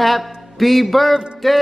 Happy birthday!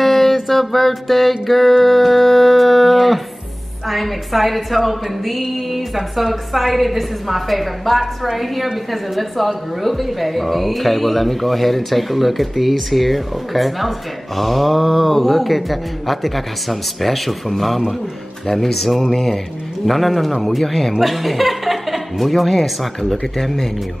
It's a birthday girl. Yes. I'm excited to open these. I'm so excited. This is my favorite box right here because it looks all groovy, baby. Okay, well let me go ahead and take a look at these here. Okay. Ooh, it smells good. Oh, look at that. I think I got something special for mama. Let me zoom in. No, no, no, no. Move your hand. Move your hand. move your hand so I can look at that menu.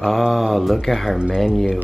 Oh, look at her menu.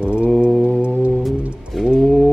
Ooh. Ooh.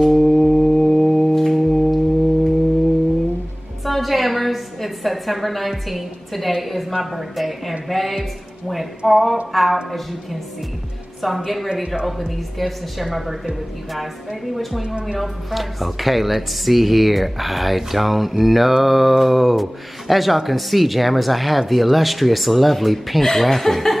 So Jammers, it's September 19th. Today is my birthday and babes went all out as you can see. So I'm getting ready to open these gifts and share my birthday with you guys. Baby, which one you want me to open first? Okay, let's see here. I don't know. As y'all can see, Jammers, I have the illustrious, lovely pink wrapping.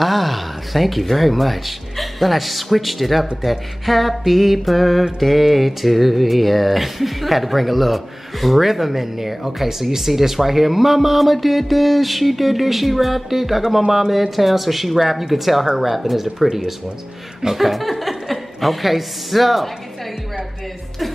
ah, thank you very much. Then I switched it up with that happy birthday to you. Had to bring a little rhythm in there. Okay, so you see this right here. My mama did this, she did this, she rapped it. I got my mama in town, so she rapped. You could tell her rapping is the prettiest ones. Okay. okay, so. I can tell you rap this.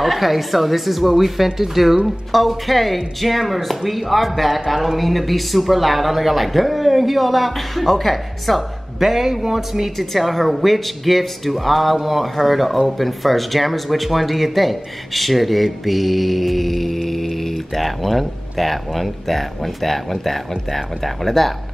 Okay, so this is what we finna do. Okay, jammers, we are back. I don't mean to be super loud. I know y'all like, dang, he all loud. Okay, so Bay wants me to tell her which gifts do I want her to open first. Jammers, which one do you think? Should it be that one, that one, that one, that one, that one, that one, that one, or that one?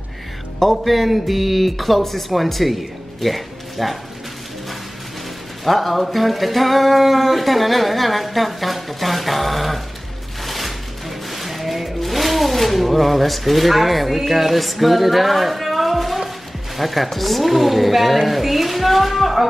Open the closest one to you. Yeah, that one. Uh-oh. Dun, dun, dun, dun, dun, dun, dun, dun, dun, dun, dun. Okay, ooh. Hold on, let's scoot it I in. We gotta scoot it up. I got to scoot Ooh, it up. Valentino.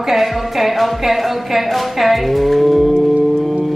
Okay, okay, okay, okay, okay. Ooh.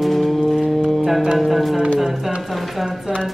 Dun, dun, dun, dun, dun, dun, dun, dun, dun.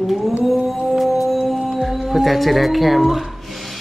Ooh. Put that to that camera.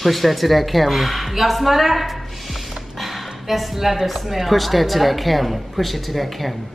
Push that to that camera. Y'all smell that? That's leather smell. Push I that to that camera. Push it to that camera.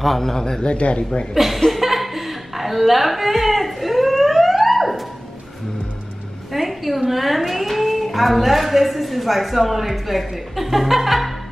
Oh no, let, let daddy bring it. I love it. Ooh. Thank you, honey. I mm. love this. This is like so unexpected. Mm.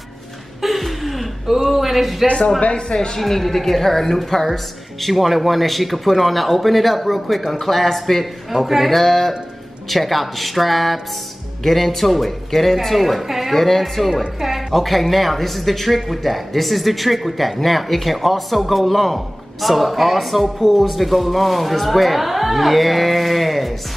Ooh, and it's just So Bay said she needed to get her a new purse. She wanted one that she could put on. Now open it up real quick, unclasp it, open it up, check out the straps, get into it, get into Okay, it, okay, get okay, into it. okay. Okay, now this is the trick with that. This is the trick with that. Now it can also go long. So Oh, it also pulls to go long as well. Ah. Yes.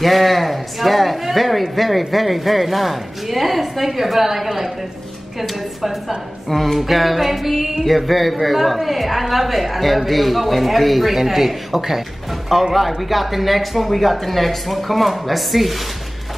Yes, Y'all yeah, see that? very, very, very, very nice. Yes, thank you. But I like it like this because it's fun times. Okay. Thank you, baby. You're very, very I love welcome. it. I love it. I love it. Indeed, go with indeed, everything. indeed. Okay. All right, we got the next one. We got the next one. Come on, let's see.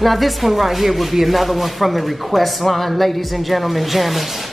Now this one right here would be another one from the request line, ladies and gentlemen, jammers.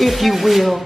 If you will.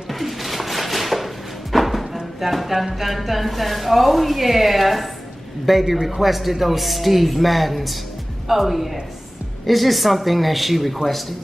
Dun, dun, dun, dun, dun, dun. Oh, yes. Baby requested those Steve Maddens. Oh, yes. Is this something that she requested?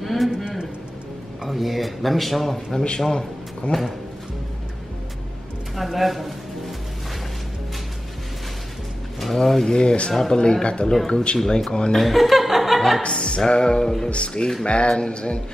Mm-hmm. Oh yeah, let me show him. Let me show him. Come on. I love them. Oh yes, I believe got the little Gucci link on there. like so, little Steve Maddens and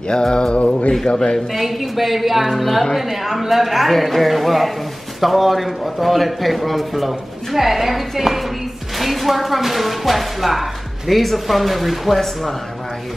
yo, here you go, baby. Thank you, baby. I'm Mhm. loving it. I'm loving it. I Very, very you welcome. Throw all them, throw all that paper on the floor. You had everything. These these were from the request line. These are from the request line right here.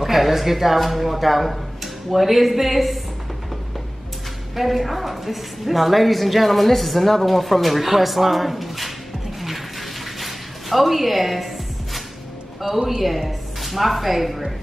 Okay, let's get that one. We want that one. What is this? Baby, oh, this, this Now, ladies and gentlemen, this is another one from the request line. Oh yes. Oh yes. My favorite.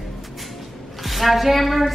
Now jammers,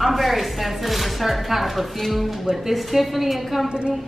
I'm very sensitive to certain kind of perfume, but this Tiffany and Company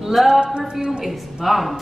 love perfume is bomb.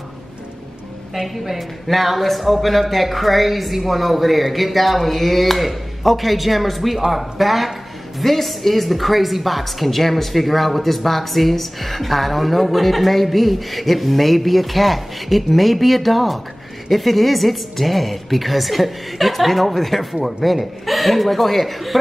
Thank you, baby. Now let's open up that crazy one over there. Get that one, yeah. Okay, jammers, we are back. This is the crazy box. Can jammers figure out what this box is? I don't know what it may be. It may be a cat. It may be a dog. If it is, it's dead because it's been over there for a minute. Anyway, go ahead.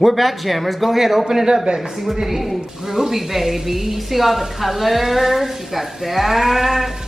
We're back, Jammers. Go ahead, open it up, baby. See what it is. Ooh, groovy, baby. You see all the colors? You got that.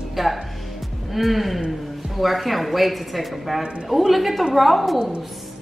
You got mmm. Oh, I can't wait to take a bath. Oh, look at the rose.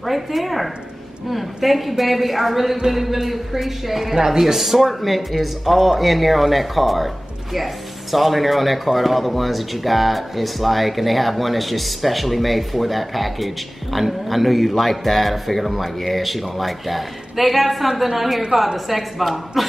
Right there. Mm, thank you, baby. I really, really, really appreciate it. Now, the assortment is all in there on that card. Yes. It's all in there on that card, all the ones that you got. It's like, and they have one that's just specially made for that package. I, I knew you liked that. I figured I'm like, yeah, she gonna like that. They got something on here called the sex bomb.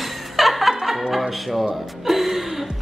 For sure.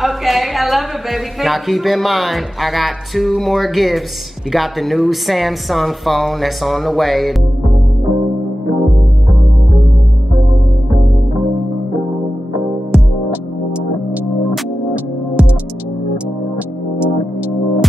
Okay, I love it, baby. Thank Now keep in mind, I got two more gifts. You got the new Samsung phone that's on the way.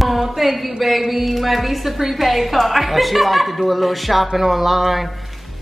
Oh, thank you, baby. My Visa prepaid card. Uh, she like to do a little shopping online.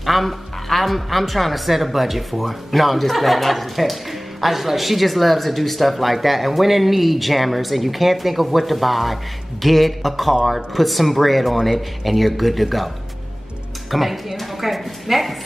I'm I'm I'm trying to set a budget for her. No, I'm just playing. I just playing. I just like she just loves to do stuff like that. And when in need, jammers, and you can't think of what to buy, get a card, put some bread on it, and you're good to go. Come on. Thank you. Okay, next.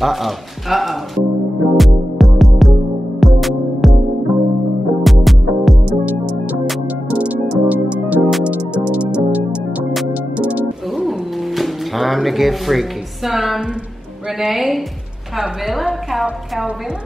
Uh oh. Uh-oh. Ooh. Time to get freaky. Some Renee Calvilla. Cal Calvilla?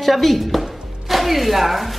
Is that how you say it? Shavil. Calvilla.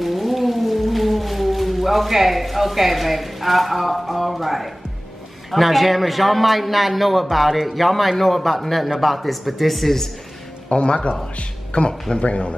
Ooh. Okay. Okay, baby. Uh, uh, all right. Now, Okay. jammers, y'all might not know about it. Y'all might know about nothing about this, but this is, oh my gosh. Come on, let me bring it on.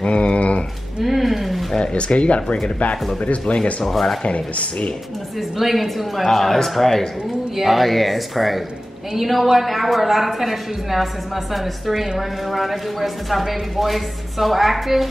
Mmm. Mmm. That is good. You gotta bring it back a little bit. It's blinging so hard, I can't even see it. It's is blinging too much. Oh, huh? it's crazy. Ooh, yeah. Oh, yeah, it's crazy. And you know what? I wear a lot of tennis shoes now since my son is three and running around everywhere since our baby boy is so active.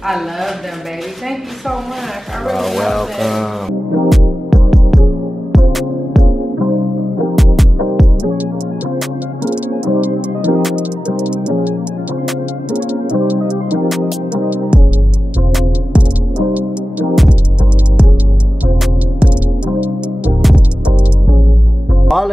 I love them, baby. Thank you so much. I really Well, love them.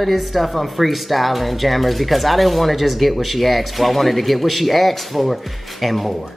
This stuff I'm freestyling, jammers, because I didn't want to just get what she asked for. I wanted to get what she asked for and more.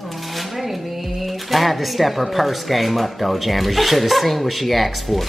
Oh, baby. I had to Thank step her purse game up though, Jammers. You should have seen what she asked for.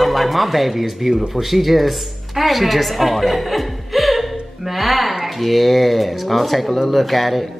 I'm like, my baby is beautiful. She just, Hey, she man. just all that. Mac. Yes, gonna take a little look at it.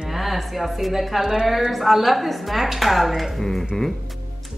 Yes, y'all see the colors? I love this Mac palette. Mm-hmm.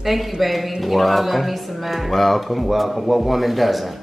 Thank you, baby. You know I love me some Mac. Welcome, welcome. What woman doesn't?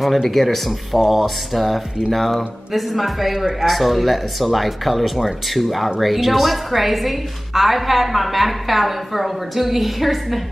Wanted to get her some fall stuff, you know. This is my favorite, So actually. let so like colors weren't too outrageous. You know what's crazy? I've had my MAC palette for over two years now.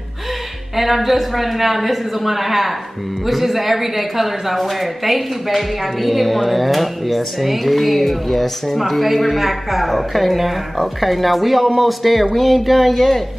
And I'm just running out, this is the one I have, Mm-hmm. which is the everyday colors I wear. Thank you, baby. I needed one of these. Yes, Thank indeed. you. Yes, it's indeed. my favorite MAC palette. Okay, Yeah. now. Okay, now. We almost there. We ain't done yet.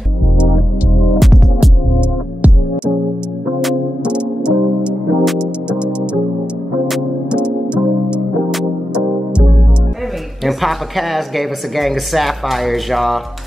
And Papa Kaz gave us a gang of sapphires, y'all.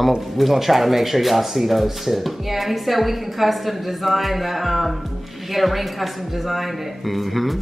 I'm gonna, we're gonna try to make sure y'all see those too. Yeah, he said we can custom design the, um, get a ring custom designed it. Mm-hmm.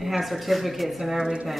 It has certificates and everything.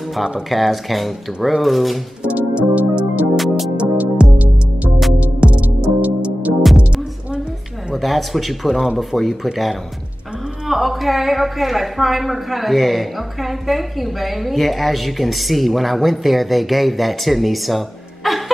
Ooh. Papa Kaz came through. Well, that's what you put on before you put that on. Oh, okay, okay, like primer kind of Yeah. thing. Okay, thank you, baby. Yeah, as you can see, when I went there, they gave that to me, so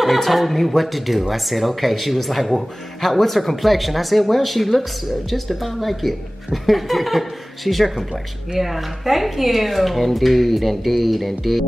they told me what to do. I said, okay. She was like, well, how, what's her complexion? I said, well, she looks uh, just about like you. She's your complexion. Yeah, thank you. Indeed, indeed, indeed.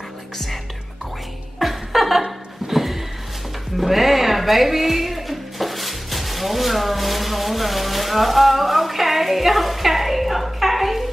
Alexander McQueen. Man, baby. Hold on, hold on. Uh oh, okay, okay, okay.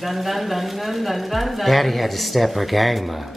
Dun dun dun dun dun dun dun. Daddy had to step her game up.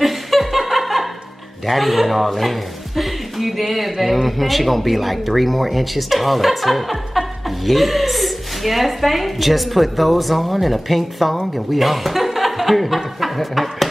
Daddy went all in. You did, baby. hmm She gonna be like three more inches taller too. Yes. Yes, thank you. Just put those on and a pink thong and we on.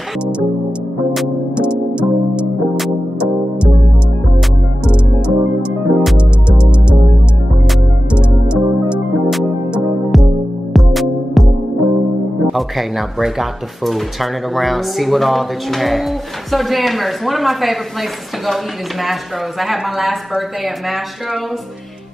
Okay, now break out the food. Turn it around. See what all that you have. So Jammers, one of my favorite places to go eat is Mastro's. I had my last birthday at Mastro's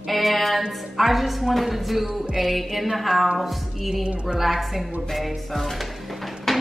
and I just wanted to do a in the house eating, relaxing with Bae. So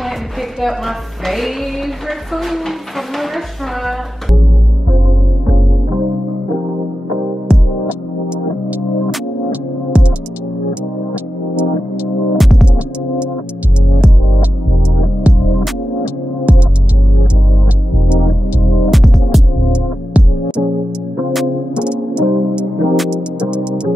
went and picked up my favorite food from the restaurant.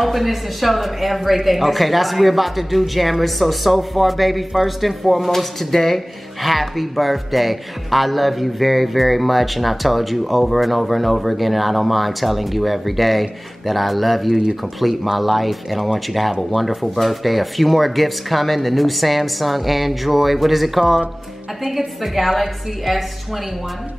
Gotta open this and show them everything. This Okay, that's what we're about to do, Jammers. So, so far, baby, first and foremost today, happy birthday. I love you very, very much. And I've told you over and over and over again, and I don't mind telling you every day that I love you. You complete my life, and I want you to have a wonderful birthday. A few more gifts coming. The new Samsung Android, what is it called? I think it's the Galaxy S21.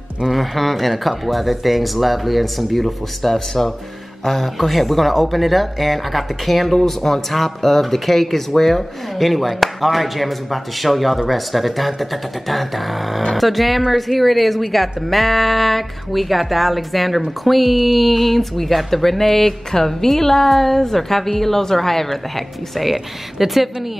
Mm-hmm, and a couple other things, lovely and some beautiful stuff. So, uh, go ahead. We're gonna open it up, and I got the candles on top of the cake as well. Anyway, all right, Jammers, we're about to show y'all the rest of it. Dun, dun, dun, dun, dun, dun, dun. So Jammers, here it is. We got the Mac, we got the Alexander McQueen's, we got the Renee Cavillas or Cavillos or however the heck you say it. The Tiffany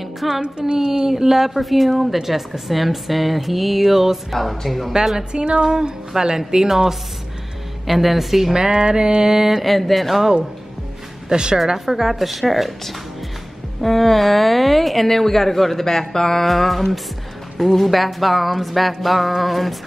and Company Love Perfume, the Jessica Simpson Heels, Valentino. Valentino, Valentinos, and then Steve Madden, and then oh, the shirt. I forgot the shirt. Alright, and then we gotta go to the bath bombs. Ooh, bath bombs, bath bombs.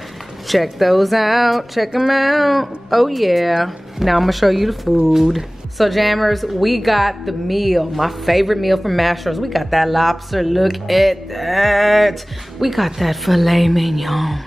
Check those out, check them out. Oh yeah. Now I'm gonna show you the food. So jammers, we got the meal, my favorite meal from Mastro's. We got that lobster, look at that. We got that filet mignon.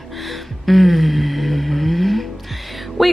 Mmm.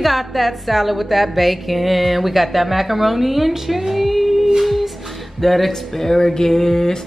Got that salad with that bacon. We got that macaroni and cheese. That asparagus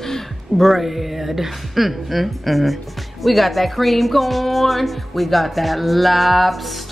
bread. Mm, mm, mm. We got that cream corn. We got that lobster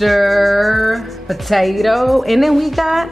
potato. And then we got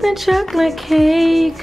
the chocolate cake.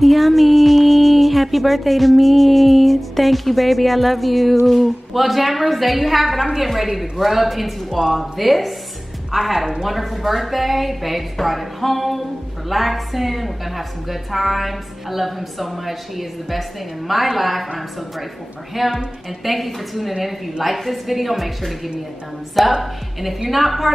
Yummy. Happy birthday to me. Thank you, baby. I love you. Well, Jammers, there you have it. I'm getting ready to grub into all this. I had a wonderful birthday. Babes brought it home, relaxing. We're gonna have some good times. I love him so much. He is the best thing in my life. I'm so grateful for him. And thank you for tuning in. If you like this video, make sure to give me a thumbs up. And if you're not part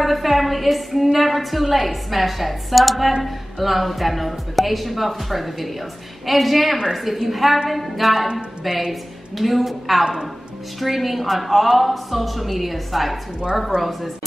of the family, it's never too late. Smash that sub button along with that notification bell for further videos. And Jammers, if you haven't gotten Babe's new album, streaming on all social media sites, War of Roses,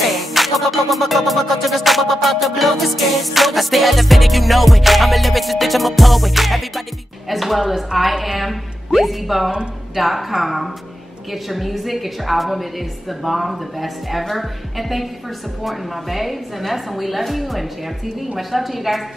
I stay elevated, you know it. I'm a lyricist, bitch, I'm a poet. Everybody be as well as I am bizzybone.com. Get your music, get your album. It is the bomb, the best ever. And thank you for supporting my babes and us. And we love you and Jam TV. Much love to you guys.